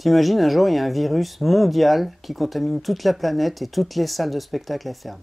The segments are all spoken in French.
T'imagines un jour, il y a un virus mondial qui contamine toute la planète et toutes les salles de spectacle elles ferment.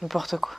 N'importe quoi.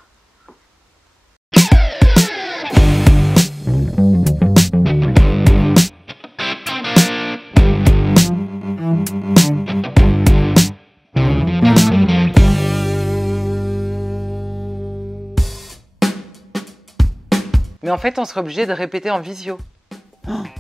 Mais en fait, on serait obligé de répéter en visio.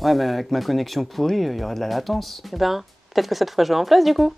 Ouais, mais avec ma connexion pourrie, il y aurait de la latence. Eh ben, peut-être que ça te ferait jouer en place du coup.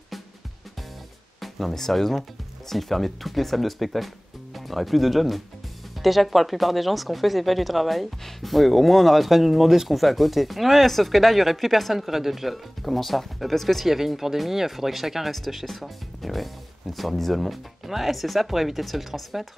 Non mais sérieusement, s'ils fermaient toutes les salles de spectacle, on n'aurait plus de job nous. Déjà que pour la plupart des gens, ce qu'on fait, c'est pas du travail. Oui, au moins on arrêterait de nous demander ce qu'on fait à côté. Ouais, sauf que là, il y aurait plus personne qui aurait de job. Comment ça? Euh, Parce que s'il y avait une pandémie, il faudrait que chacun reste chez soi. Et ouais, une sorte d'isolement. Ouais, c'est ça pour éviter de se le transmettre.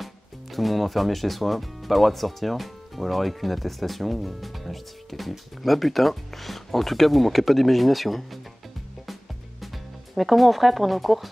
Tout le monde enfermé chez soi, pas le droit de sortir, ou alors avec une attestation ou un justificatif. Bah putain. En tout cas, vous manquez pas d'imagination. Mais comment on ferait pour nos courses?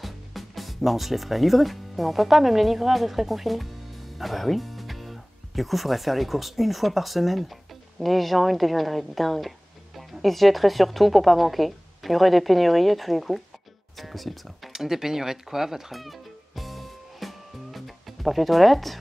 Bah on se les ferait livrer. Mais on peut pas, même les livreurs, ils seraient confinés. Ah bah oui. Du coup, faudrait faire les courses une fois par semaine. Les gens, ils deviendraient dingues. Ils se jetteraient sur tout pour pas manquer. Il y aurait des pénuries à tous les coups. C'est possible ça. Des pénuries de quoi, à votre avis? Papier toilette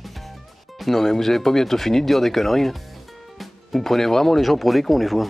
Non mais vous avez pas bientôt fini de dire des conneries. là Vous prenez vraiment les gens pour des cons les fois.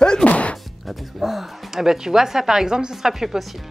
Ah. Eh ben, tu vois, ça par exemple, ce sera plus possible.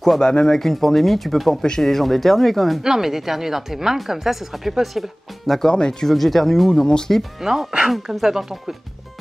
Quoi, bah même avec une pandémie, tu peux pas empêcher les gens d'éternuer quand même. Non, mais d'éternuer dans tes mains comme ça, ce sera plus possible. D'accord, mais tu veux que j'éternue où Dans mon slip? Non, comme ça dans ton coude.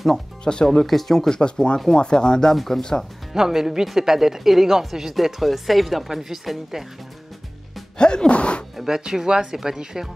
Non, ça c'est hors de question que je passe pour un con à faire un dab comme ça. Non, mais le but, c'est pas d'être élégant, c'est juste d'être safe d'un point de vue sanitaire. Eh ben, tu vois, c'est pas différent.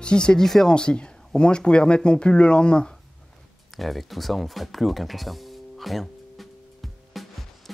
Si, c'est différent, si. Au moins, je pouvais remettre mon pull le lendemain. Et avec tout ça, on ferait plus aucun concert. Rien.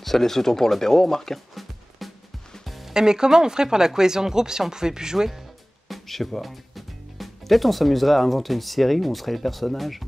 Ça laisse le temps pour l'apéro, remarque. hein. Eh, mais comment on ferait pour la cohésion de groupe si on pouvait plus jouer? Je sais pas. Peut-être on s'amuserait à inventer une série où on serait les personnages.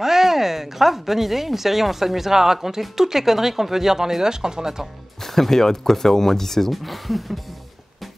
Ouais, grave, bonne idée. Une série où on s'amuserait à raconter toutes les conneries qu'on peut dire dans les loges quand on attend. mais il y aurait de quoi faire au moins 10 saisons.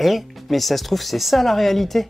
Eh, mais ça se trouve, c'est ça la réalité.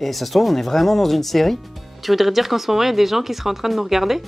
Et ça se trouve, on est vraiment dans une série. Tu voudrais dire qu'en ce moment, il y a des gens qui seraient en train de nous regarder?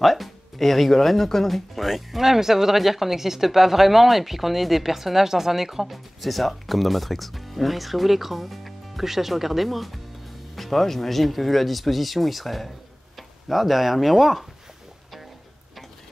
Ouais. Et ils rigoleraient de nos conneries. Oui. Ouais, mais ça voudrait dire qu'on n'existe pas vraiment et puis qu'on est des personnages dans un écran. C'est ça. Comme dans Matrix. Ah, Il serait où l'écran? Que je sache regarder, moi Je sais pas, j'imagine que vu la disposition, il serait là, derrière le miroir.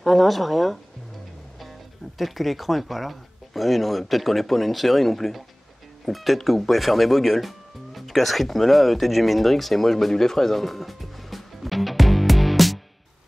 Ah non, je vois rien. Peut-être que l'écran est pas là. Oui, non, mais peut-être qu'on n'est pas dans une série non plus. Ou peut-être que vous pouvez fermer vos gueules. Qu'à ce rythme-là, euh, peut-être Jimi Hendrix et moi je badule les fraises. hein.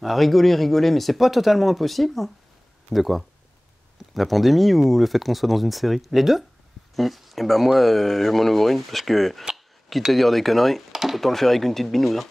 À rigoler, rigoler, mais c'est pas totalement impossible. hein. De quoi? La pandémie ou le fait qu'on soit dans une série? Les deux Et ben moi, euh, je m'en ouvre une parce que, quitte à dire des conneries, autant le faire avec une petite binouse. hein.